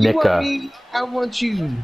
Want Nika. me? I want you.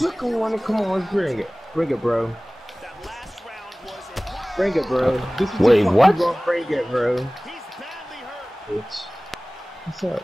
Look, I want to come on, bring it. Bring it, bro. Bring it, bro. This is Wait, what? Bring it, bro. Bitch. What's up?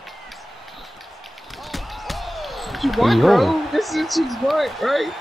What you want, bro? This is what you want, right?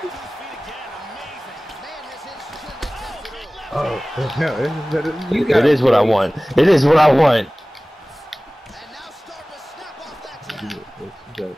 Oh, no, this is better. You got It is what I want. It is what I want. Ooh,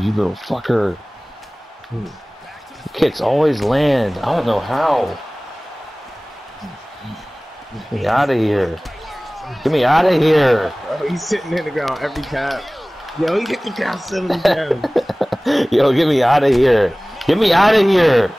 you little fucker. Hmm. Kicks always land. I don't know how. Get me out of here. Get me out of here. Oh, he's sitting in the ground every time. Yo, he hit the ground so many times. Yo, get me out of here. Get me out of here.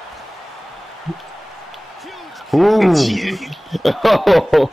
Ooh. oh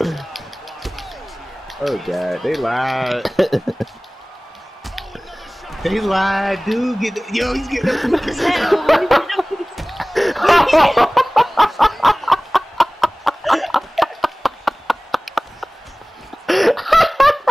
Oh, god, they lied. they lied, dude. Get the, yo, he's getting up quick as hell.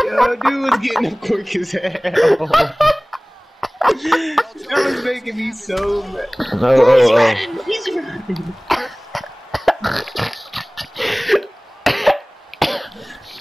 yo, dude was getting up quick as hell. that was making me so mad. oh, oh, oh.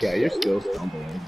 Yeah, you're still stumbling.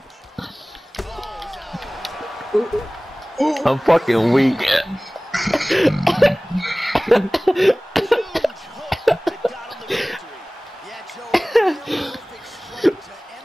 I'm fucking weak.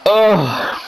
oh.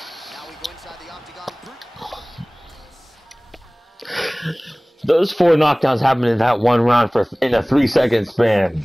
Those four knockdowns happened in that one round for in a three second span.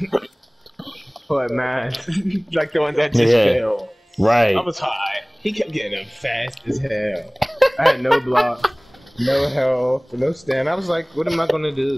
What man? like the one that just Yeah. fell. Right. I was high. He kept getting up fast as hell. I had no block, no health, no stand. I was like, what am I gonna do?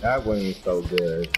That wing so good.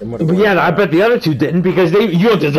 But yeah, I bet the other two didn't because they you don't deserve.